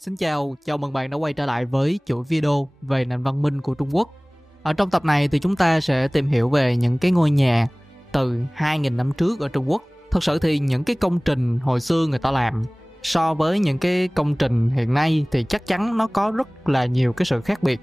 Xin chào, chào mừng bạn đã quay trở lại với chuỗi video về nền văn minh của Trung Quốc. Ở trong tập này thì chúng ta sẽ tìm hiểu về những cái ngôi nhà từ 2.000 năm trước ở Trung Quốc. Thật sự thì những cái công trình hồi xưa người ta làm so với những cái công trình hiện nay thì chắc chắn nó có rất là nhiều cái sự khác biệt.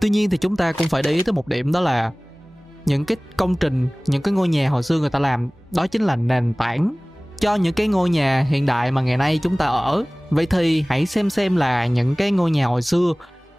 Tuy nhiên thì chúng ta cũng phải để ý tới một điểm đó là những cái công trình, những cái ngôi nhà hồi xưa người ta làm đó chính là nền tảng cho những cái ngôi nhà hiện đại mà ngày nay chúng ta ở vậy thì hãy xem xem là những cái ngôi nhà hồi xưa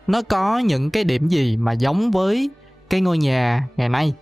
nó có những cái điểm gì mà giống với cái ngôi nhà ngày nay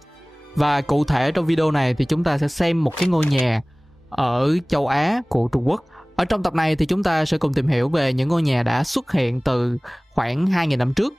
và cụ thể trong video này thì chúng ta sẽ xem một cái ngôi nhà ở châu Á của Trung Quốc. Ở trong tập này thì chúng ta sẽ cùng tìm hiểu về những ngôi nhà đã xuất hiện từ khoảng 2.000 năm trước.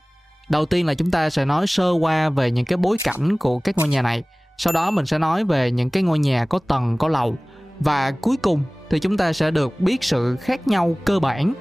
Đầu tiên là chúng ta sẽ nói sơ qua về những cái bối cảnh của các ngôi nhà này. Sau đó mình sẽ nói về những cái ngôi nhà có tầng, có lầu và cuối cùng thì chúng ta sẽ được biết sự khác nhau cơ bản.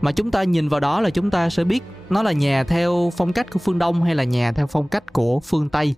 Mà chúng ta nhìn vào đó là chúng ta sẽ biết nó là nhà theo phong cách của phương đông hay là nhà theo phong cách của phương tây.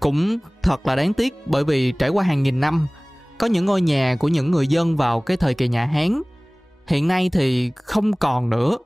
Cũng thật là đáng tiếc bởi vì trải qua hàng nghìn năm, có những ngôi nhà của những người dân vào cái thời kỳ nhà hán, hiện nay thì không còn nữa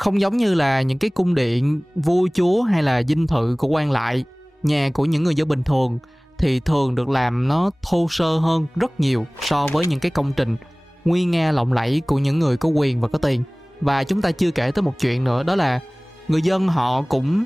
không giống như là những cái cung điện vua chúa hay là dinh thự của quan lại, nhà của những người dân bình thường, thì thường được làm nó thô sơ hơn rất nhiều so với những cái công trình nguy nga lộng lẫy của những người có quyền và có tiền. Và chúng ta chưa kể tới một chuyện nữa, đó là người dân họ cũng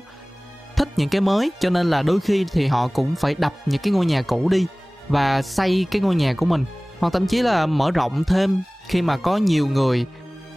thích những cái mới, cho nên là đôi khi thì họ cũng phải đập những cái ngôi nhà cũ đi và xây cái ngôi nhà của mình. Hoặc thậm chí là mở rộng thêm khi mà có nhiều người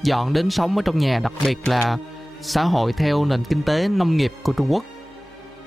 dọn đến sống ở trong nhà đặc biệt là xã hội theo nền kinh tế nông nghiệp của Trung Quốc.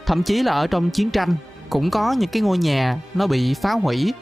Thậm chí là ở trong chiến tranh cũng có những cái ngôi nhà nó bị phá hủy.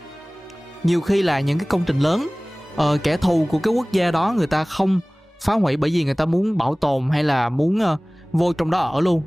Nhiều khi là những cái công trình lớn ờ, kẻ thù của cái quốc gia đó người ta không phá hủy bởi vì người ta muốn bảo tồn hay là muốn uh, vô trong đó ở luôn.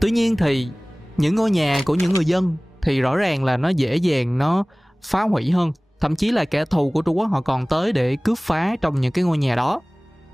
Tuy nhiên thì những ngôi nhà của những người dân thì rõ ràng là nó dễ dàng nó phá hủy hơn thậm chí là kẻ thù của Trung Quốc họ còn tới để cướp phá trong những cái ngôi nhà đó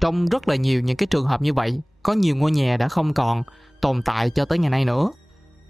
trong rất là nhiều những cái trường hợp như vậy, có nhiều ngôi nhà đã không còn tồn tại cho tới ngày nay nữa.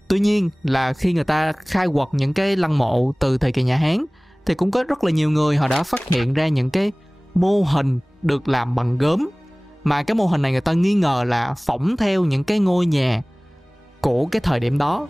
Tuy nhiên là khi người ta khai quật những cái lăng mộ từ thời kỳ nhà hán, thì cũng có rất là nhiều người họ đã phát hiện ra những cái mô hình được làm bằng gốm. Mà cái mô hình này người ta nghi ngờ là phỏng theo những cái ngôi nhà của cái thời điểm đó.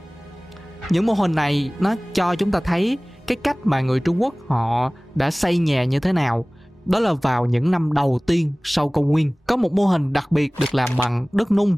Những mô hình này nó cho chúng ta thấy cái cách mà người trung quốc họ đã xây nhà như thế nào đó là vào những năm đầu tiên sau công nguyên, có một mô hình đặc biệt được làm bằng đất nung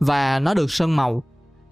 và nó được sơn màu.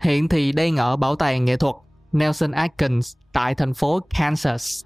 Hiện thì đang ở bảo tàng nghệ thuật Nelson Atkins tại thành phố Kansas.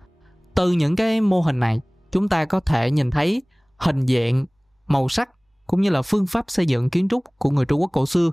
Từ những cái mô hình này, chúng ta có thể nhìn thấy hình dạng, màu sắc, cũng như là phương pháp xây dựng kiến trúc của người Trung Quốc cổ xưa.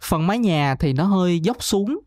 Phần mái nhà thì nó hơi dốc xuống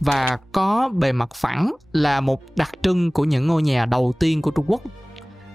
và có bề mặt phẳng là một đặc trưng của những ngôi nhà đầu tiên của Trung Quốc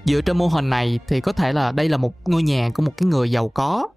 dựa trên mô hình này thì có thể là đây là một ngôi nhà của một cái người giàu có.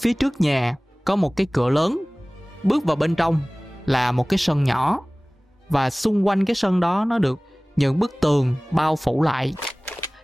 Phía trước nhà có một cái cửa lớn. Bước vào bên trong là một cái sân nhỏ. Và xung quanh cái sân đó nó được những bức tường bao phủ lại.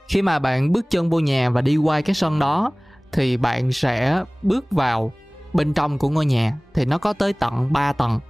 Khi mà bạn bước chân vô nhà và đi qua cái sân đó, thì bạn sẽ bước vào bên trong của ngôi nhà. Thì nó có tới tận 3 tầng.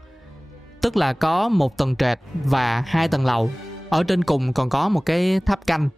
Tức là có một tầng trệt và hai tầng lầu. Ở trên cùng còn có một cái tháp canh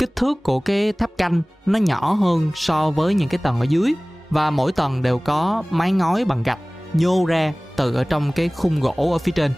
kích thước của cái tháp canh nó nhỏ hơn so với những cái tầng ở dưới. Và mỗi tầng đều có mái ngói bằng gạch nhô ra từ ở trong cái khung gỗ ở phía trên.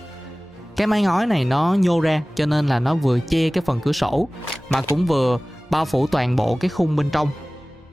Cái mái ngói này nó nhô ra cho nên là nó vừa che cái phần cửa sổ mà cũng vừa bao phủ toàn bộ cái khung bên trong.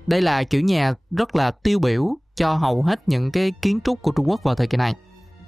Đây là kiểu nhà rất là tiêu biểu cho hầu hết những cái kiến trúc của Trung Quốc vào thời kỳ này.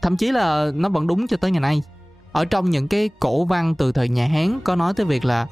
Thậm chí là nó vẫn đúng cho tới ngày nay. Ở trong những cái cổ văn từ thời nhà Hán có nói tới việc là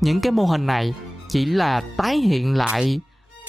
những cái mô hình này chỉ là tái hiện lại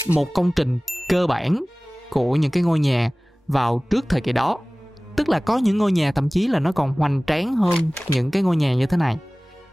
một công trình cơ bản của những cái ngôi nhà vào trước thời kỳ đó. Tức là có những ngôi nhà thậm chí là nó còn hoành tráng hơn những cái ngôi nhà như thế này.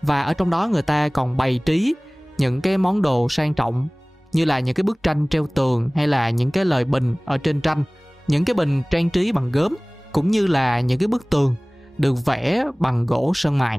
Và ở trong đó người ta còn bày trí những cái món đồ sang trọng, như là những cái bức tranh treo tường hay là những cái lời bình ở trên tranh. Những cái bình trang trí bằng gốm, cũng như là những cái bức tường được vẽ bằng gỗ sơn mài.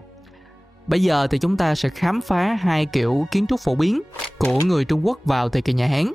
Bây giờ thì chúng ta sẽ khám phá hai kiểu kiến trúc phổ biến của người Trung Quốc vào thời kỳ nhà Hán.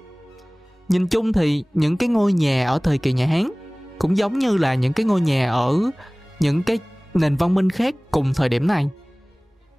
Nhìn chung thì những cái ngôi nhà ở thời kỳ nhà Hán cũng giống như là những cái ngôi nhà ở những cái nền văn minh khác cùng thời điểm này.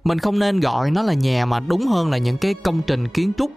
Mình không nên gọi nó là nhà mà đúng hơn là những cái công trình kiến trúc.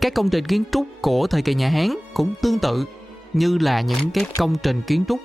Các công trình kiến trúc của thời kỳ nhà hán cũng tương tự như là những cái công trình kiến trúc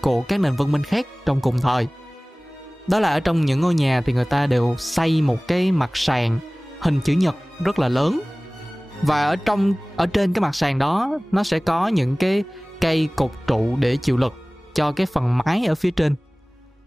của các nền văn minh khác trong cùng thời đó là ở trong những ngôi nhà thì người ta đều xây một cái mặt sàn hình chữ nhật rất là lớn. Và ở trong, ở trên cái mặt sàn đó, nó sẽ có những cái cây cột trụ để chịu lực cho cái phần mái ở phía trên.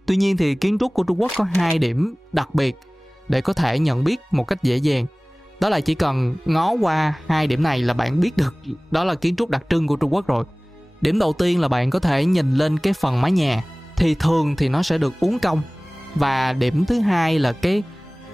Tuy nhiên thì kiến trúc của trung quốc có hai điểm đặc biệt để có thể nhận biết một cách dễ dàng. Đó là chỉ cần ngó qua hai điểm này là bạn biết được đó là kiến trúc đặc trưng của trung quốc rồi. Điểm đầu tiên là bạn có thể nhìn lên cái phần mái nhà, thì thường thì nó sẽ được uốn cong và điểm thứ hai là cái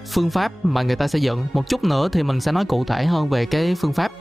phương pháp mà người ta xây dựng. Một chút nữa thì mình sẽ nói cụ thể hơn về cái phương pháp.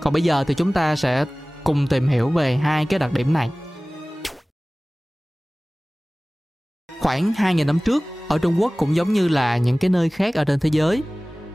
Còn bây giờ thì chúng ta sẽ cùng tìm hiểu về hai cái đặc điểm này. Khoảng 2.000 năm trước, ở Trung Quốc cũng giống như là những cái nơi khác ở trên thế giới,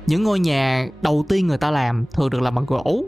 những ngôi nhà đầu tiên người ta làm thường được làm bằng gỗ.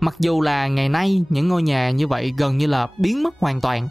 Mặc dù là ngày nay những ngôi nhà như vậy gần như là biến mất hoàn toàn,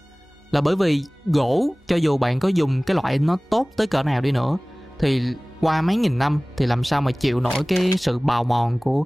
là bởi vì gỗ, cho dù bạn có dùng cái loại nó tốt tới cỡ nào đi nữa, thì qua mấy nghìn năm thì làm sao mà chịu nổi cái sự bào mòn của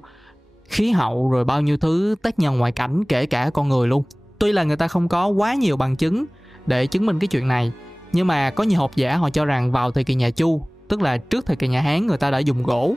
khí hậu rồi bao nhiêu thứ tác nhân ngoại cảnh kể cả con người luôn. Tuy là người ta không có quá nhiều bằng chứng để chứng minh cái chuyện này, nhưng mà có nhiều học giả họ cho rằng vào thời kỳ nhà chu, tức là trước thời kỳ nhà hán, người ta đã dùng gỗ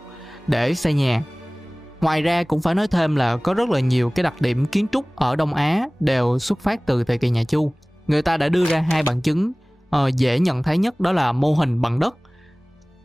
để xây nhà. Ngoài ra cũng phải nói thêm là có rất là nhiều cái đặc điểm kiến trúc ở đông á đều xuất phát từ thời kỳ nhà chu người ta đã đưa ra hai bằng chứng uh, dễ nhận thấy nhất đó là mô hình bằng đất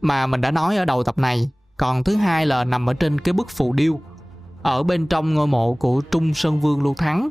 mà mình đã nói ở đầu tập này. Còn thứ hai là nằm ở trên cái bức phù điêu ở bên trong ngôi mộ của trung sơn vương lưu thắng.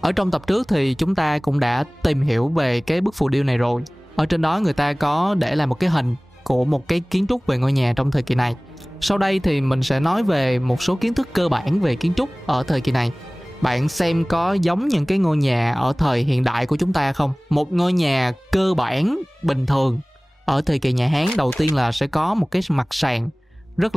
Ở trong tập trước thì chúng ta cũng đã tìm hiểu về cái bức phù điêu này rồi. Ở trên đó người ta có để lại một cái hình của một cái kiến trúc về ngôi nhà trong thời kỳ này. Sau đây thì mình sẽ nói về một số kiến thức cơ bản về kiến trúc ở thời kỳ này bạn xem có giống những cái ngôi nhà ở thời hiện đại của chúng ta không? Một ngôi nhà cơ bản, bình thường. Ở thời kỳ nhà hán, đầu tiên là sẽ có một cái mặt sàn rất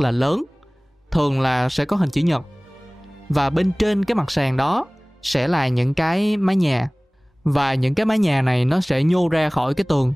là lớn, thường là sẽ có hình chữ nhật. Và bên trên cái mặt sàn đó sẽ là những cái mái nhà. Và những cái mái nhà này nó sẽ nhô ra khỏi cái tường.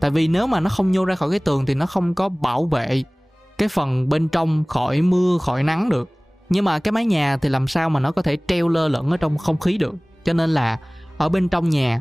Tại vì nếu mà nó không nhô ra khỏi cái tường thì nó không có bảo vệ cái phần bên trong khỏi mưa, khỏi nắng được nhưng mà cái mái nhà thì làm sao mà nó có thể treo lơ lửng ở trong không khí được? Cho nên là ở bên trong nhà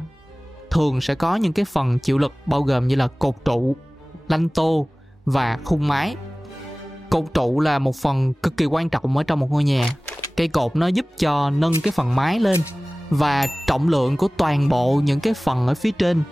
thường sẽ có những cái phần chịu lực bao gồm như là cột trụ, lanh tô và khung mái cột trụ là một phần cực kỳ quan trọng ở trong một ngôi nhà. Cây cột nó giúp cho nâng cái phần mái lên và trọng lượng của toàn bộ những cái phần ở phía trên.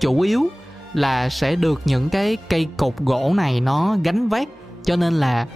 Chủ yếu là sẽ được những cái cây cột gỗ này nó gánh vác. Cho nên là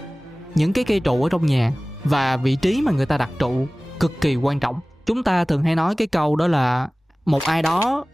những cái cây trụ ở trong nhà và vị trí mà người ta đặt trụ cực kỳ quan trọng. Chúng ta thường hay nói cái câu đó là một ai đó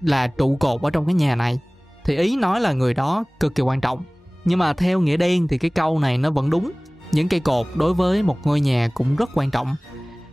là trụ cột ở trong cái nhà này. Thì ý nói là người đó cực kỳ quan trọng. Nhưng mà theo nghĩa đen thì cái câu này nó vẫn đúng. Những cây cột đối với một ngôi nhà cũng rất quan trọng.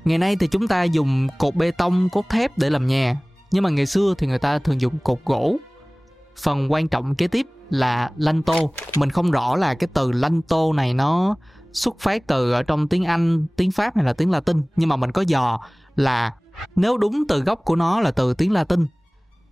Ngày nay thì chúng ta dùng cột bê tông cốt thép để làm nhà. Nhưng mà ngày xưa thì người ta thường dùng cột gỗ. Phần quan trọng kế tiếp là lanh tô. Mình không rõ là cái từ lanh tô này nó xuất phát từ ở trong tiếng anh, tiếng pháp hay là tiếng latin. Nhưng mà mình có dò là nếu đúng từ gốc của nó là từ tiếng latin,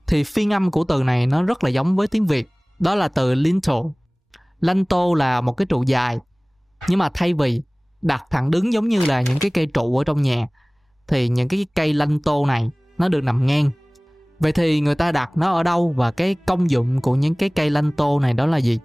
thì phiên âm của từ này nó rất là giống với tiếng việt. Đó là từ lintel. Lanh tô là một cái trụ dài. Nhưng mà thay vì đặt thẳng đứng giống như là những cái cây trụ ở trong nhà, thì những cái cây lanh tô này nó được nằm ngang. Vậy thì người ta đặt nó ở đâu và cái công dụng của những cái cây lanh tô này đó là gì?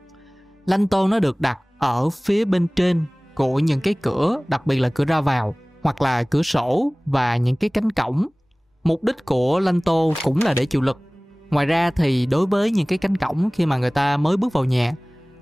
Lanh tô nó được đặt ở phía bên trên của những cái cửa, đặc biệt là cửa ra vào, hoặc là cửa sổ và những cái cánh cổng. Mục đích của lanh tô cũng là để chịu lực. Ngoài ra thì đối với những cái cánh cổng khi mà người ta mới bước vào nhà,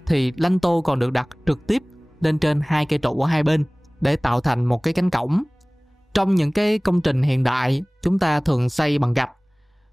thì lanh tô còn được đặt trực tiếp lên trên hai cây trụ ở hai bên để tạo thành một cái cánh cổng. Trong những cái công trình hiện đại, chúng ta thường xây bằng gạch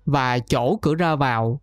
và chỗ cửa ra vào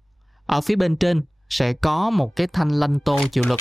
ở phía bên trên sẽ có một cái thanh lanh tô chịu lực.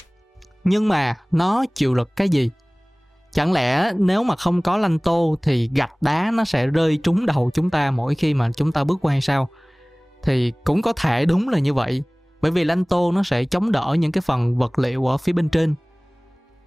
Nhưng mà nó chịu lực cái gì? Chẳng lẽ nếu mà không có lanh tô thì gạch đá nó sẽ rơi trúng đầu chúng ta mỗi khi mà chúng ta bước qua hay sao? Thì cũng có thể đúng là như vậy, bởi vì lanh tô nó sẽ chống đỡ những cái phần vật liệu ở phía bên trên.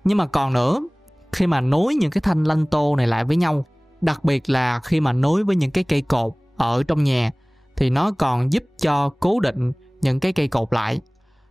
Nhưng mà còn nữa, khi mà nối những cái thanh lanh tô này lại với nhau, đặc biệt là khi mà nối với những cái cây cột ở trong nhà, thì nó còn giúp cho cố định những cái cây cột lại.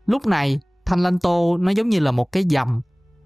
Lúc này, thanh lanh tô nó giống như là một cái dầm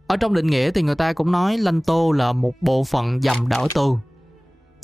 ở trong định nghĩa thì người ta cũng nói lanh tô là một bộ phận dầm đỡ tường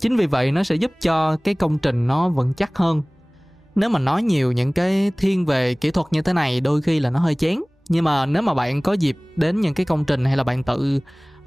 chính vì vậy nó sẽ giúp cho cái công trình nó vững chắc hơn. Nếu mà nói nhiều những cái thiên về kỹ thuật như thế này đôi khi là nó hơi chén nhưng mà nếu mà bạn có dịp đến những cái công trình hay là bạn tự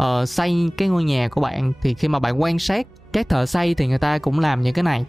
uh, xây cái ngôi nhà của bạn thì khi mà bạn quan sát các thợ xây thì người ta cũng làm những cái này.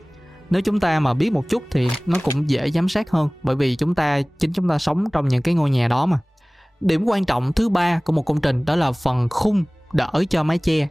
Nếu chúng ta mà biết một chút thì nó cũng dễ giám sát hơn bởi vì chúng ta chính chúng ta sống trong những cái ngôi nhà đó mà điểm quan trọng thứ ba của một công trình đó là phần khung đỡ cho mái che.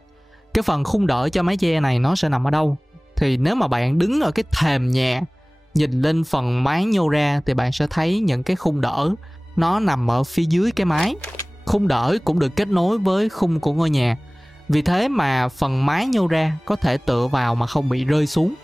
Cái phần khung đỡ cho mái che này nó sẽ nằm ở đâu? Thì nếu mà bạn đứng ở cái thềm nhà, nhìn lên phần mái nhô ra thì bạn sẽ thấy những cái khung đỡ. Nó nằm ở phía dưới cái mái. Khung đỡ cũng được kết nối với khung của ngôi nhà. Vì thế mà phần mái nhô ra có thể tựa vào mà không bị rơi xuống.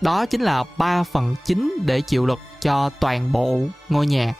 Đó chính là ba phần chính để chịu lực cho toàn bộ ngôi nhà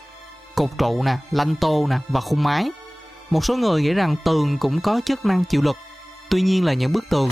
cột trụ nè lanh tô nè và khung mái một số người nghĩ rằng tường cũng có chức năng chịu lực tuy nhiên là những bức tường.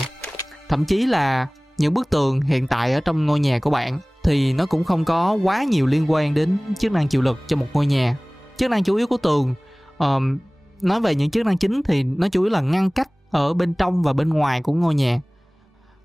Thậm chí là những bức tường hiện tại ở trong ngôi nhà của bạn thì nó cũng không có quá nhiều liên quan đến chức năng chịu lực cho một ngôi nhà. Chức năng chủ yếu của tường um, nói về những chức năng chính thì nó chủ yếu là ngăn cách ở bên trong và bên ngoài của ngôi nhà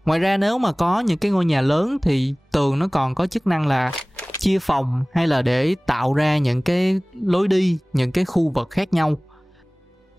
ngoài ra nếu mà có những cái ngôi nhà lớn thì tường nó còn có chức năng là chia phòng hay là để tạo ra những cái lối đi, những cái khu vực khác nhau.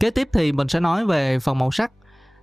Kế tiếp thì mình sẽ nói về phần màu sắc.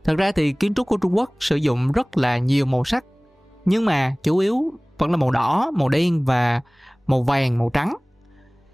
Thật ra thì kiến trúc của trung quốc sử dụng rất là nhiều màu sắc, nhưng mà chủ yếu vẫn là màu đỏ, màu đen và màu vàng, màu trắng.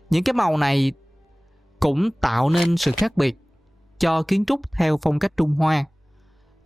Những cái màu này cũng tạo nên sự khác biệt cho kiến trúc theo phong cách Trung Hoa.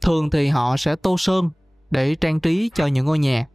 Thường thì họ sẽ tô sơn để trang trí cho những ngôi nhà.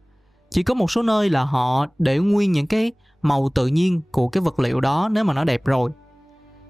Chỉ có một số nơi là họ để nguyên những cái màu tự nhiên của cái vật liệu đó nếu mà nó đẹp rồi.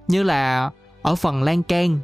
Như là ở phần lan can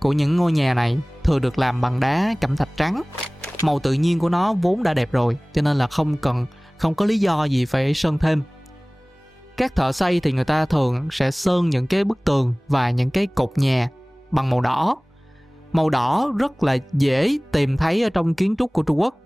của những ngôi nhà này thường được làm bằng đá cẩm thạch trắng. Màu tự nhiên của nó vốn đã đẹp rồi, cho nên là không cần không có lý do gì phải sơn thêm các thợ xây thì người ta thường sẽ sơn những cái bức tường và những cái cột nhà bằng màu đỏ màu đỏ rất là dễ tìm thấy ở trong kiến trúc của trung quốc.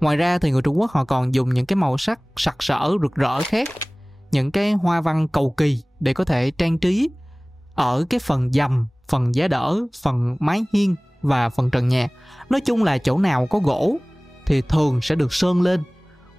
Ngoài ra thì người trung quốc họ còn dùng những cái màu sắc sặc sỡ, rực rỡ khác, những cái hoa văn cầu kỳ để có thể trang trí ở cái phần dầm, phần giá đỡ, phần mái hiên và phần trần nhà. Nói chung là chỗ nào có gỗ thì thường sẽ được sơn lên,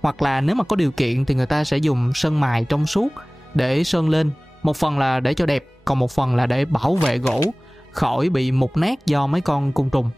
hoặc là nếu mà có điều kiện thì người ta sẽ dùng sơn mài trong suốt để sơn lên. Một phần là để cho đẹp, còn một phần là để bảo vệ gỗ khỏi bị mục nát do mấy con côn trùng.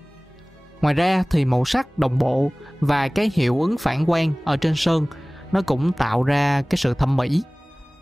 Ngoài ra thì màu sắc, đồng bộ và cái hiệu ứng phản quang ở trên sơn, nó cũng tạo ra cái sự thẩm mỹ.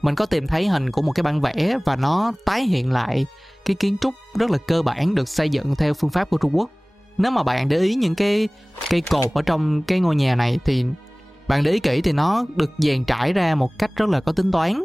Mình có tìm thấy hình của một cái bản vẽ và nó tái hiện lại cái kiến trúc rất là cơ bản được xây dựng theo phương pháp của Trung Quốc. Nếu mà bạn để ý những cái cây cột ở trong cái ngôi nhà này thì bạn để ý kỹ thì nó được dàn trải ra một cách rất là có tính toán.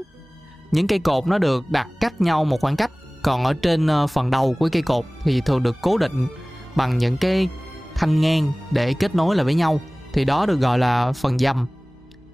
Những cây cột nó được đặt cách nhau một khoảng cách còn ở trên ờ, phần đầu của cây cột thì thường được cố định bằng những cái thanh ngang để kết nối lại với nhau. Thì đó được gọi là phần dầm.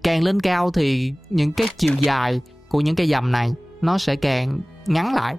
Càng lên cao thì những cái chiều dài của những cây dầm này nó sẽ càng ngắn lại.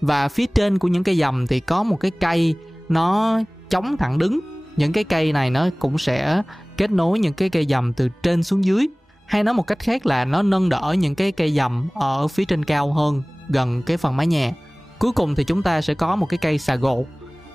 Và phía trên của những cây dầm thì có một cái cây nó chống thẳng đứng. Những cái cây này nó cũng sẽ kết nối những cái cây dầm từ trên xuống dưới. Hay nói một cách khác là nó nâng đỡ những cái cây dầm ở phía trên cao hơn gần cái phần mái nhà cuối cùng thì chúng ta sẽ có một cái cây xà gồ.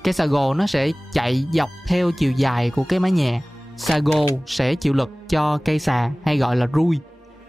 Cây xà gồ nó sẽ chạy dọc theo chiều dài của cái mái nhà. Xà gồ sẽ chịu lực cho cây xà hay gọi là rui.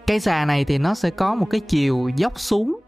Cây xà này thì nó sẽ có một cái chiều dốc xuống.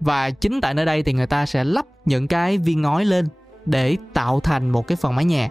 Và chính tại nơi đây thì người ta sẽ lắp những cái viên ngói lên để tạo thành một cái phần mái nhà.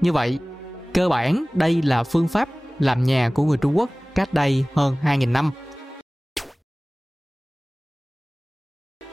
Như vậy, cơ bản đây là phương pháp làm nhà của người Trung Quốc cách đây hơn 2.000 năm.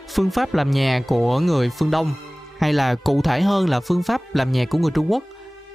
Phương pháp làm nhà của người phương Đông, hay là cụ thể hơn là phương pháp làm nhà của người Trung Quốc,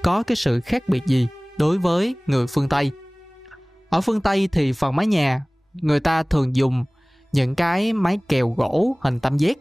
có cái sự khác biệt gì đối với người phương Tây? Ở phương Tây thì phần mái nhà, người ta thường dùng những cái mái kèo gỗ hình tam giác,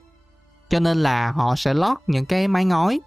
cho nên là họ sẽ lót những cái mái ngói,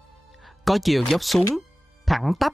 có chiều dốc xuống, thẳng tắp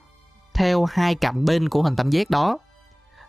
theo hai cạnh bên của hình tam giác đó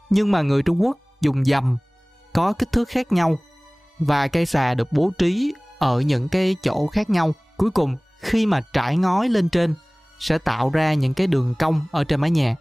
nhưng mà người Trung Quốc dùng dầm, có kích thước khác nhau, và cây xà được bố trí ở những cái chỗ khác nhau. Cuối cùng, khi mà trải ngói lên trên, sẽ tạo ra những cái đường cong ở trên mái nhà.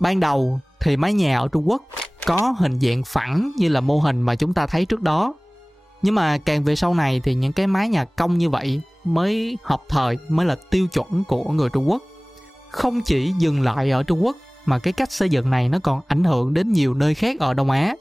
Ban đầu thì mái nhà ở Trung Quốc có hình dạng phẳng như là mô hình mà chúng ta thấy trước đó. nhưng mà càng về sau này thì những cái mái nhà cong như vậy mới hợp thời, mới là tiêu chuẩn của người trung quốc không chỉ dừng lại ở trung quốc, mà cái cách xây dựng này nó còn ảnh hưởng đến nhiều nơi khác ở đông á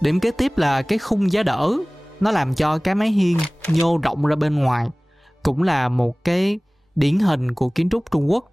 điểm kế tiếp là cái khung giá đỡ nó làm cho cái mái hiên nhô rộng ra bên ngoài, cũng là một cái điển hình của kiến trúc trung quốc.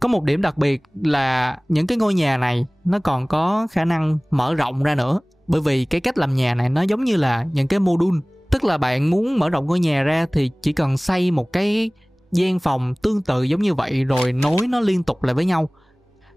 Có một điểm đặc biệt là những cái ngôi nhà này nó còn có khả năng mở rộng ra nữa, bởi vì cái cách làm nhà này nó giống như là những cái module. Tức là bạn muốn mở rộng ngôi nhà ra thì chỉ cần xây một cái gian phòng tương tự giống như vậy rồi nối nó liên tục lại với nhau,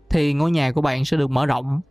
thì ngôi nhà của bạn sẽ được mở rộng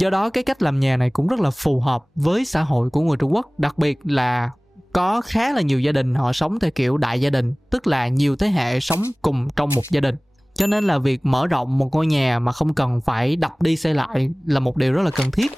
do đó cái cách làm nhà này cũng rất là phù hợp với xã hội của người trung quốc, đặc biệt là có khá là nhiều gia đình họ sống theo kiểu đại gia đình, tức là nhiều thế hệ sống cùng trong một gia đình. Cho nên là việc mở rộng một ngôi nhà mà không cần phải đập đi xây lại là một điều rất là cần thiết.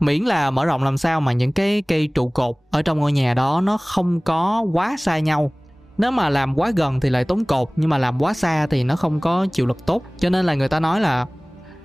Miễn là mở rộng làm sao mà những cái cây trụ cột ở trong ngôi nhà đó nó không có quá xa nhau. Nếu mà làm quá gần thì lại tốn cột, nhưng mà làm quá xa thì nó không có chịu lực tốt. Cho nên là người ta nói là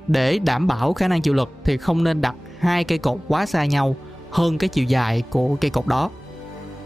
để đảm bảo khả năng chịu lực thì không nên đặt hai cây cột quá xa nhau hơn cái chiều dài của cây cột đó.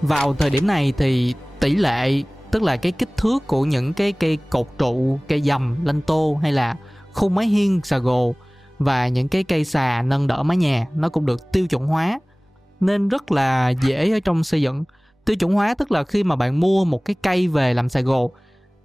Vào thời điểm này thì tỷ lệ tức là cái kích thước của những cái cây cột trụ cây dầm lanh tô hay là khung mái hiên xà gồ và những cái cây xà nâng đỡ mái nhà nó cũng được tiêu chuẩn hóa. Nên rất là dễ ở trong xây dựng. Tiêu chuẩn hóa tức là khi mà bạn mua một cái cây về làm xà gồ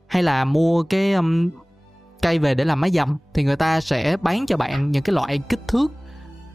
hay là mua cái um, cây về để làm máy dầm, thì người ta sẽ bán cho bạn những cái loại kích thước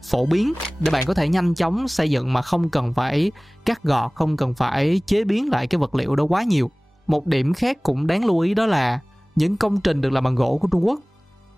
phổ biến để bạn có thể nhanh chóng xây dựng mà không cần phải cắt gọt, không cần phải chế biến lại cái vật liệu đó quá nhiều. Một điểm khác cũng đáng lưu ý đó là những công trình được làm bằng gỗ của trung quốc,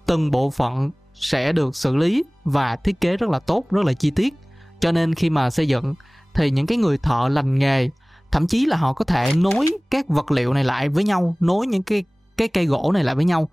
từng bộ phận sẽ được xử lý và thiết kế rất là tốt, rất là chi tiết. Cho nên khi mà xây dựng, thì những cái người thợ lành nghề, thậm chí là họ có thể nối các vật liệu này lại với nhau, nối những cái cái cây gỗ này lại với nhau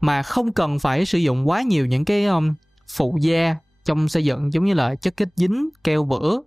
mà không cần phải sử dụng quá nhiều những cái um, phụ gia trong xây dựng giống như là chất kết dính keo vữa.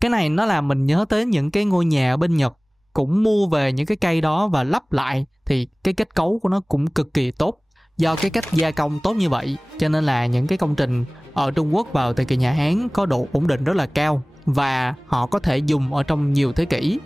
Cái này nó làm mình nhớ tới những cái ngôi nhà ở bên nhật cũng mua về những cái cây đó và lắp lại thì cái kết cấu của nó cũng cực kỳ tốt. Do cái cách gia công tốt như vậy cho nên là những cái công trình ở Trung Quốc vào thời kỳ nhà Hán có độ ổn định rất là cao và họ có thể dùng ở trong nhiều thế kỷ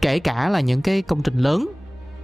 kể cả là những cái công trình lớn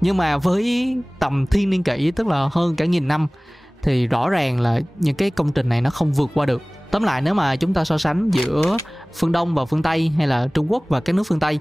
nhưng mà với tầm thiên niên kỷ tức là hơn cả nghìn năm thì rõ ràng là những cái công trình này nó không vượt qua được tóm lại nếu mà chúng ta so sánh giữa phương đông và phương tây hay là trung quốc và các nước phương tây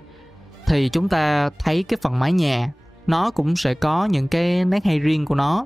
thì chúng ta thấy cái phần mái nhà nó cũng sẽ có những cái nét hay riêng của nó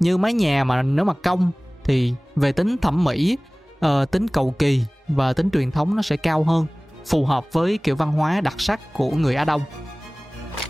như mái nhà mà nếu mà cong thì về tính thẩm mỹ uh, tính cầu kỳ và tính truyền thống nó sẽ cao hơn phù hợp với kiểu văn hóa đặc sắc của người Á Đông.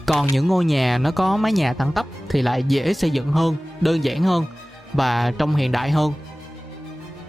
Còn những ngôi nhà nó có mái nhà thẳng tắp thì lại dễ xây dựng hơn, đơn giản hơn và trông hiện đại hơn.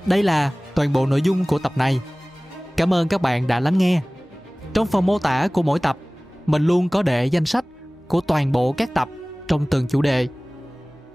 Đây là toàn bộ nội dung của tập này. Cảm ơn các bạn đã lắng nghe. Trong phần mô tả của mỗi tập, mình luôn có để danh sách của toàn bộ các tập trong từng chủ đề.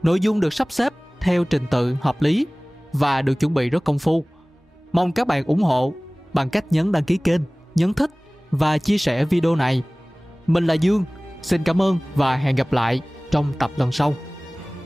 Nội dung được sắp xếp theo trình tự hợp lý và được chuẩn bị rất công phu. Mong các bạn ủng hộ bằng cách nhấn đăng ký kênh, nhấn thích và chia sẻ video này. Mình là Dương, xin cảm ơn và hẹn gặp lại trong tập lần sau.